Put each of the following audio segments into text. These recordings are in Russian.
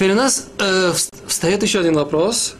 Теперь у нас э, встает еще один вопрос.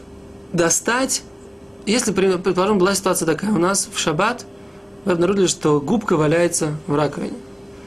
Достать, если, предположим, была ситуация такая, у нас в шаббат вы обнаружили, что губка валяется в раковине.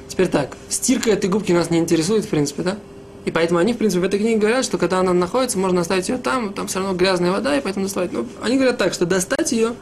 Теперь так, стирка этой губки нас не интересует, в принципе, да? И поэтому они, в принципе, в этой книге говорят, что когда она находится, можно оставить ее там, там все равно грязная вода, и поэтому доставать. Но они говорят так, что достать ее,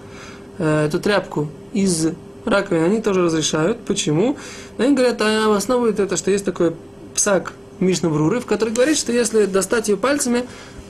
э, эту тряпку из раковины, они тоже разрешают. Почему? Они говорят, а обосновывают это, что есть такой псак Мишна Бруры, в которой говорит, что если достать ее пальцами,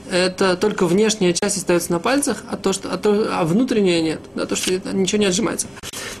это только внешняя часть остается на пальцах, а, то, что, а, то, а внутренняя нет. Да, то, что ничего не отжимается.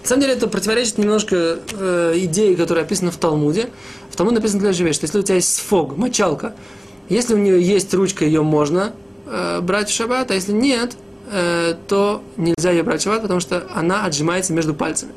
На самом деле это противоречит немножко э, идее, которая описана в Талмуде. В Талмуде написано для живей, что если у тебя есть сфог, мочалка, если у нее есть ручка, ее можно э, брать в шаббат, а если нет, э, то нельзя ее брать в шаббат, потому что она отжимается между пальцами.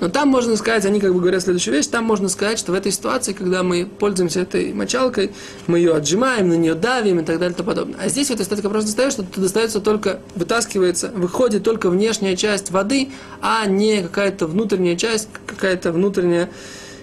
Но там можно сказать, они как бы говорят следующую вещь, там можно сказать, что в этой ситуации, когда мы пользуемся этой мочалкой, мы ее отжимаем, на нее давим и так далее и тому подобное. А здесь в этой ситуации просто достаешь, что достается только, вытаскивается, выходит только внешняя часть воды, а не какая-то внутренняя часть, какая-то внутренняя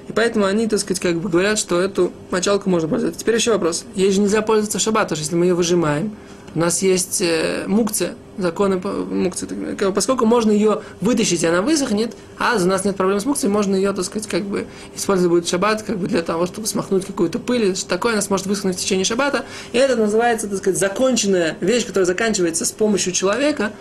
и поэтому они, так сказать, как бы говорят, что эту мочалку можно пользоваться. Теперь еще вопрос. Ей же нельзя пользоваться в если мы ее выжимаем, у нас есть э, мукция, законы мукции. Поскольку можно ее вытащить, и она высохнет, а у нас нет проблем с мукцией, можно ее, так сказать, как бы использовать будет шаббат, как бы для того, чтобы смахнуть какую-то пыль, что такое, она сможет высохнуть в течение шаббата. И это называется, так сказать, законченная вещь, которая заканчивается с помощью человека.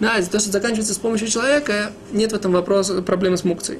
Да, то, что заканчивается с помощью человека, нет в этом вопроса проблемы с мукцией.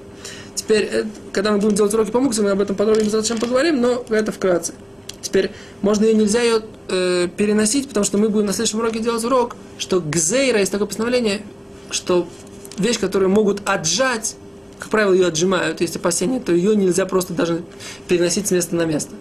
Теперь, э, когда мы будем делать уроки по мукции, мы об этом подробнее зачем поговорим, но это вкратце. Теперь можно ее нельзя ее э, переносить, потому что мы будем на следующем уроке делать урок, что гзейра есть такое постановление, что вещь, которую могут отжать, как правило, ее отжимают, есть опасения, то ее нельзя просто даже переносить с места на место.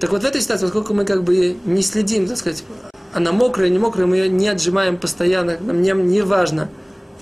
Так вот в этой ситуации, поскольку мы как бы не следим, так сказать, она мокрая, не мокрая, мы ее не отжимаем постоянно, нам не, не важно,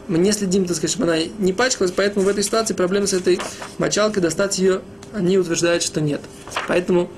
мы не следим, так сказать, чтобы она не пачкалась, поэтому в этой ситуации проблема с этой мочалкой, достать ее, они утверждают, что нет. Поэтому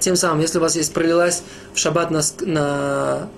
тем самым, если у вас есть пролилась в шаббат на, на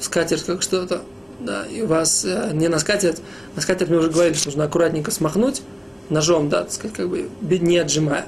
скатерть как что-то, да, и у вас э, не на скатерть, на скатерть мы уже говорили, что нужно аккуратненько смахнуть ножом, да, так сказать, как бы не отжимая.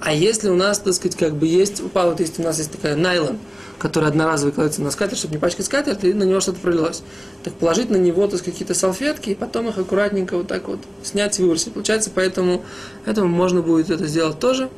А если у нас, так сказать, как бы есть, упал, вот есть у нас есть такая найлон, который одноразовый кладется на скатерть, чтобы не пачкать скатерть, и на него что-то пролилось. Так положить на него, так сказать, какие-то салфетки, и потом их аккуратненько вот так вот снять и выбросить. Получается, поэтому этому можно будет это сделать тоже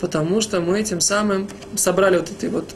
потому что мы этим самым собрали вот этой вот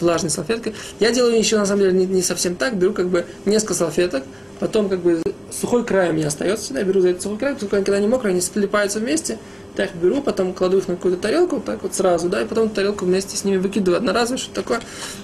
влажной салфеткой. Я делаю еще на самом деле не, не совсем так, беру как бы несколько салфеток, потом как бы сухой край у меня остается, я беру за этот сухой край, поскольку они когда они мокрые, они слипаются вместе, я их беру, потом кладу их на какую-то тарелку, так вот сразу, да, и потом тарелку вместе с ними выкидываю одноразово, что такое,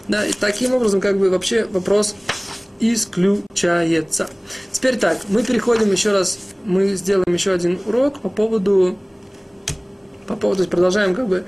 да, и таким образом как бы вообще вопрос исключается. Теперь так, мы переходим еще раз, мы сделаем еще один урок по поводу по поводу, то есть продолжаем как бы,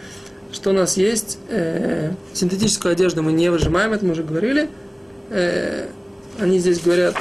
что у нас есть, э, синтетическую одежду мы не выжимаем, это мы уже говорили. Э, они здесь говорят,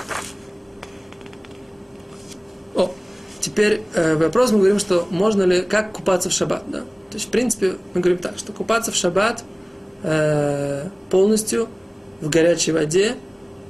о, теперь э, вопрос мы говорим, что можно ли, как купаться в шаббат, да. То есть, в принципе, мы говорим так, что купаться в шаббат э, полностью в горячей воде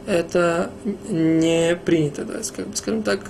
это не принято, да, скажем так,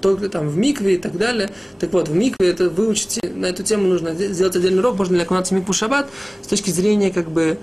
только там в микве и так далее. Так вот, в микве это выучите, на эту тему нужно сделать отдельный урок, можно ли окунаться в микву шаббат с точки зрения как бы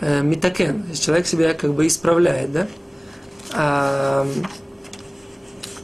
э, есть человек себя как бы исправляет, да. А,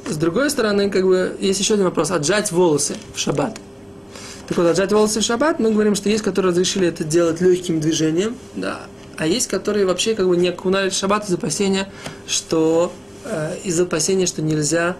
с другой стороны, как бы, есть еще один вопрос, отжать волосы в шаббат. Так вот, отжать волосы в шаббат, мы говорим, что есть, которые разрешили это делать легким движением, да, а есть, которые вообще как бы не окунали в шаббат из опасения, что э, из опасения, что нельзя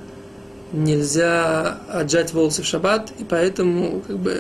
нельзя отжать волосы в шаббат, и поэтому, как бы,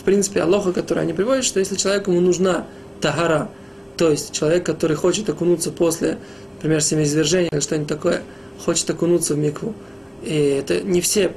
в принципе, алоха, который они приводят, что если человеку ему нужна тагара, то есть человек, который хочет окунуться после, например, семяизвержения или что-нибудь такое, хочет окунуться в микву, и это не все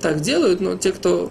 так делают, но те, кто,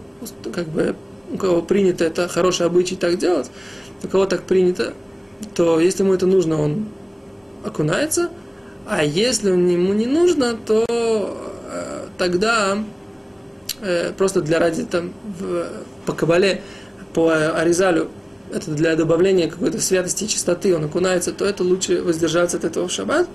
как бы, у кого принято это хороший обычай так делать, у кого так принято, то если ему это нужно, он окунается, а если ему не нужно, то тогда э, просто для ради там в, по кабале, по Аризалю, это для добавления какой-то святости и чистоты, он окунается, то это лучше воздержаться от этого в шаббат.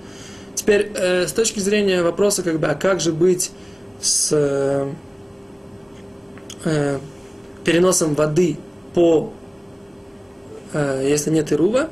Теперь, э, с точки зрения вопроса, как бы, а как же быть с э, э переносом воды по, э, если нет ирува,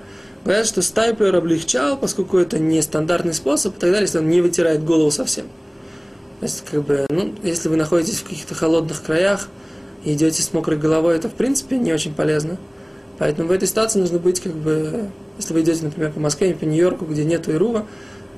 Понятно, что стайплер облегчал, поскольку это не стандартный способ и так далее, если он не вытирает голову совсем. То есть, как бы, ну, если вы находитесь в каких-то холодных краях и идете с мокрой головой, это, в принципе, не очень полезно. Поэтому в этой ситуации нужно быть, как бы, если вы идете, например, по Москве, по Нью-Йорку, где нет Ирува,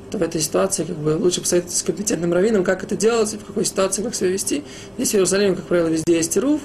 то в этой ситуации, как бы, лучше посоветовать с компетентным раввином, как это делать, в какой ситуации, как себя вести. Здесь в Иерусалиме, как правило, везде есть Ирув,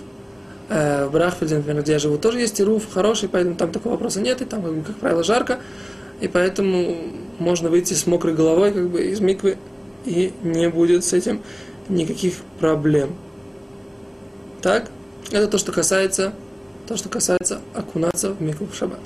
Э, в Рахфельде, например, где я живу, тоже есть и руф хороший, поэтому там такого вопроса нет, и там, как правило, жарко. И поэтому можно выйти с мокрой головой как бы из миквы, и не будет с этим никаких проблем. Так, это то, что касается, то, что касается окунаться в микву в шаббат.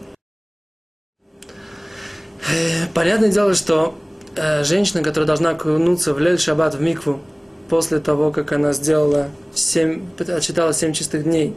Э, понятное дело, что э, женщина, которая должна окунуться в лель шаббат в микву, после того, как она сделала 7, отчитала 7 чистых дней,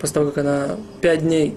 после того, как она 5 дней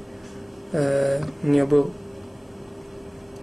э, у нее был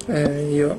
э, ее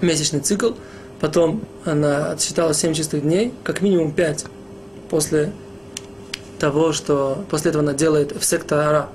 месячный цикл, потом она отсчитала 7 чистых дней, как минимум 5 после того, что после этого она делает эфсектора,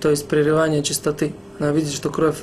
то есть прерывание чистоты. Она видит, что кровь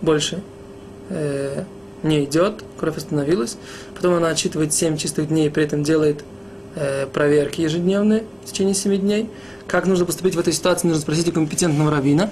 больше э, не идет, кровь остановилась. Потом она отчитывает 7 чистых дней, при этом делает э, проверки ежедневные в течение 7 дней. Как нужно поступить в этой ситуации, нужно спросить у компетентного равина.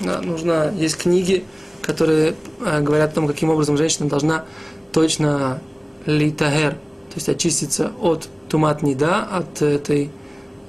Да, нужно, есть книги, которые э, говорят о том, каким образом женщина должна точно литагер, то есть очиститься от тумат неда, от этой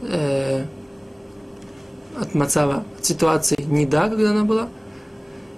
э, от мацава, от ситуации неда, когда она была,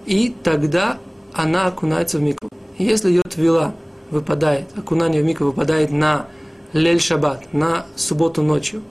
и тогда она окунается в микву. Если ее твила выпадает, окунание в микву выпадает на лель шаббат, на субботу ночью,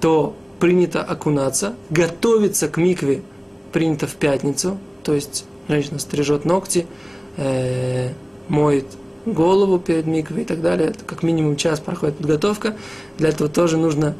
то принято окунаться, готовиться к микве принято в пятницу, то есть женщина стрижет ногти, э, моет голову перед миквой и так далее. Это как минимум час проходит подготовка. Для этого тоже нужно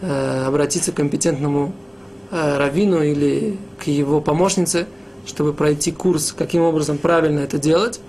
э, обратиться к компетентному э, раввину или к его помощнице – чтобы пройти курс, каким образом правильно это делать.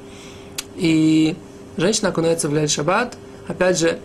И женщина окунается в Ляль Шаббат. Опять же,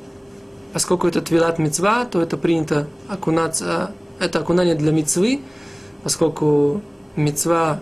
поскольку это твилат мецва, то это принято окунаться, это окунание для мецвы, поскольку мецва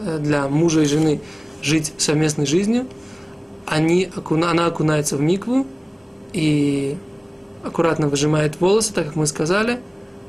э, для мужа и жены жить совместной жизнью, они, она окунается в микву и аккуратно выжимает волосы, так как мы сказали,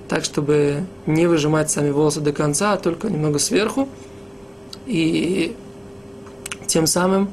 так, чтобы не выжимать сами волосы до конца, а только немного сверху и тем самым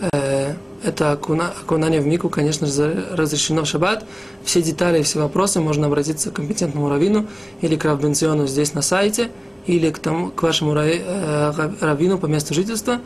э, это окуна, окунание в мику, конечно же, разрешено в шаббат. Все детали, все вопросы можно обратиться к компетентному раввину или к равбенциону здесь на сайте, или к, тому, к вашему э, раввину по месту жительства.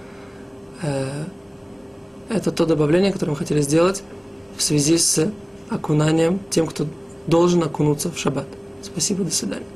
Э, это то добавление, которое мы хотели сделать в связи с окунанием тем, кто должен окунуться в шаббат. Спасибо, до свидания.